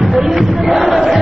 Oye, ¿sí?